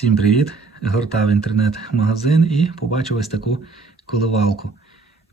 Всім привіт! Гортав інтернет-магазин і побачив ось таку коливалку.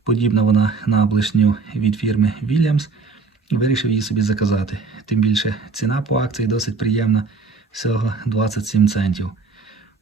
Подібна вона на блишню від фірми Williams. Вирішив її собі заказати. Тим більше ціна по акції досить приємна, всього 27 центів.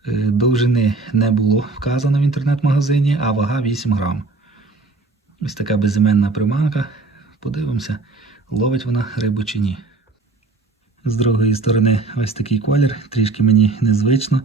Е, Довжини не було вказано в інтернет-магазині, а вага 8 грам. Ось така безіменна приманка. Подивимося, ловить вона рибу чи ні. З другої сторони ось такий колір, трішки мені незвично.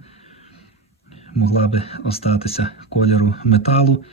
Могла би остатися кольору металу.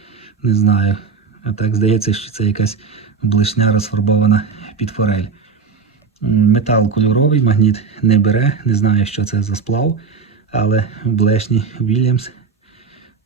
Не знаю. А так здається, що це якась блишня розфарбована під форель. Метал кольоровий, магніт не бере, не знаю, що це за сплав, але блешні Williams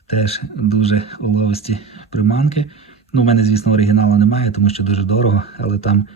теж дуже уловисті приманки. Ну, у мене, звісно, оригіналу немає, тому що дуже дорого, але там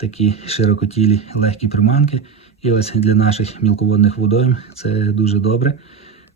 такі широкотілі легкі приманки. І ось для наших мілководних водойм це дуже добре,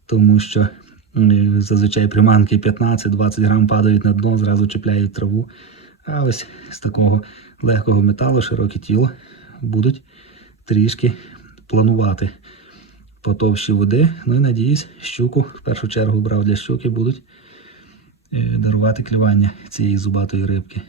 тому що зазвичай приманки 15-20 грам падають на дно, зразу чіпляють траву. А ось з такого легкого металу, широке тіло, будуть трішки планувати по товщі води. Ну і надіюсь, щуку в першу чергу брав для щуки, будуть е, дарувати клювання цієї зубатої рибки.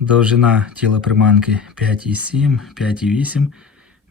Довжина тіла приманки 5,7, 5,8.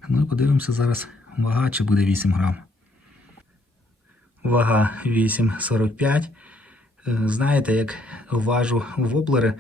Ну і подивимося зараз вага, чи буде 8 грам. Вага 8,45. Е, Знаєте, як важу воблери,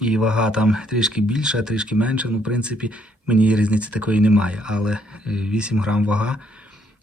і вага там трішки більша, трішки менша. Ну, в принципі, мені різниці такої немає. Але е, 8 грам вага.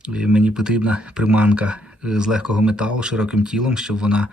Е, Мені потрібна приманка е, з легкого металу, широким тілом, щоб вона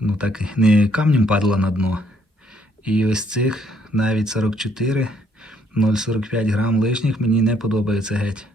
ну, так не камнем падала на дно. І ось цих навіть 44, 0,45 грам лишніх мені не подобається геть.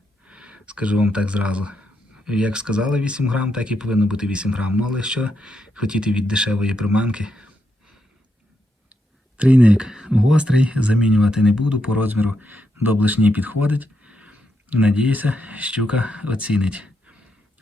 Скажу вам так зразу. Як сказали 8 грам, так і повинно бути 8 грам. Ну але що хотіти від дешевої приманки. Трійник гострий, замінювати не буду, по розміру до блишні підходить. Надіюся, щука оцінить.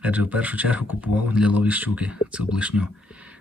Адже в першу чергу купував для ловлі щуки цю блишню.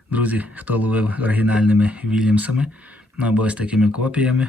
Друзі, хто ловив оригінальними Вільямсами, або ось такими копіями,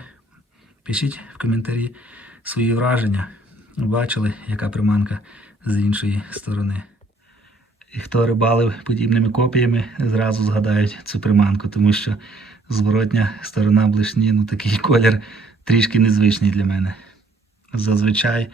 пишіть в коментарі свої враження. Бачили, яка приманка з іншої сторони. І хто рибалив подібними копіями, зразу згадають цю приманку, тому що зворотня сторона блишні, ну такий колір трішки незвичний для мене. Зазвичай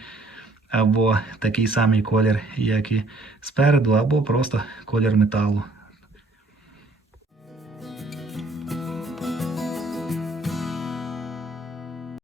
або такий самий колір, як і спереду, або просто колір металу.